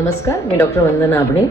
नमस्कार मी डॉक्टर वंदना आबणे.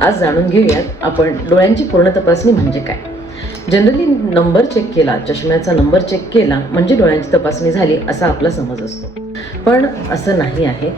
आज जाणून घेऊयात आपण डोळ्यांची पूर्ण तपासणी म्हणजे काय? जनरली नंबर चेक केला चष्म्याचा नंबर चेक केला म्हणजे डोळ्यांची तपासणी झाली असा आपला समज असतो. पण असं नाही आहे.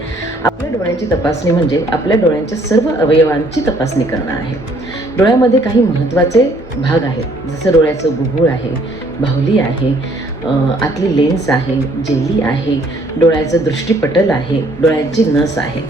आपल्या डोळ्यांची तपासणी म्हणजे आपल्या डोळ्यांच्या सर्व अवयवांची तपासणी करणं आहे. डोळ्यामध्ये काही महत्त्वाचे भाग आहेत. जसं डोळ्याचं गुगुळ आहे बाहुली आहे आतली लेन्स आहे जेली आहे डोळ्याचं दृष्टीपटल आहे डोळ्यांची नस आहे.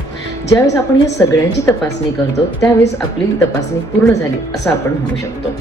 ज्यावेळेस आपण या सगळ्यांची तपासणी करतो त्यावेळेस आपली तपासणी पूर्ण झाली असं आपण म्हणू शकतो.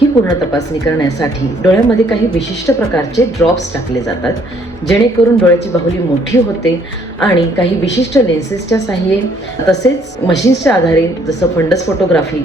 ही पूर्ण तपासणी करण्यासाठी डोळ्यामध्ये काही विशिष्ट प्रकारचे ड्रॉप्स टाकले जातात जेणेकरून डोळ्याची बाहुली मोठी होते आणि काही विशिष्ट लेन्सेसच्या साह्ये तसेच मशीन्सच्या आधारे जसं फंडस फोटोग्राफी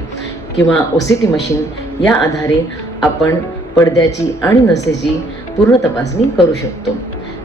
किंवा ओ सी टी मशीन या आधारे आपण पडद्याची आणि नसेची पूर्ण तपासणी करू शकतो.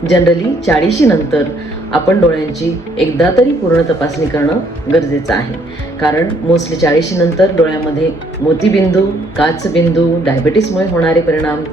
जनरली चाळीशी नंतर आपण डोळ्यांची एकदा तरी पूर्ण तपासणी करणं गरजेचं आहे. कारण मोस्टली चाळीशी नंतर डोळ्यामध्ये मोतीबिंदू काचबिंदू डायबेटीसमुळे होणारे परिणाम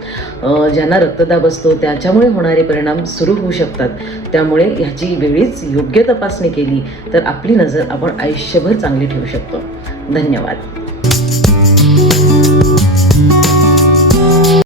ज्यांना रक्तदाब असतो त्याच्यामुळे होणारे परिणाम सुरू होऊ शकतात. त्यामुळे ह्याची वेळीच योग्य तपासणी केली तर आपली नजर आपण आयुष्यभर चांगली ठेवू शकतो. धन्यवाद.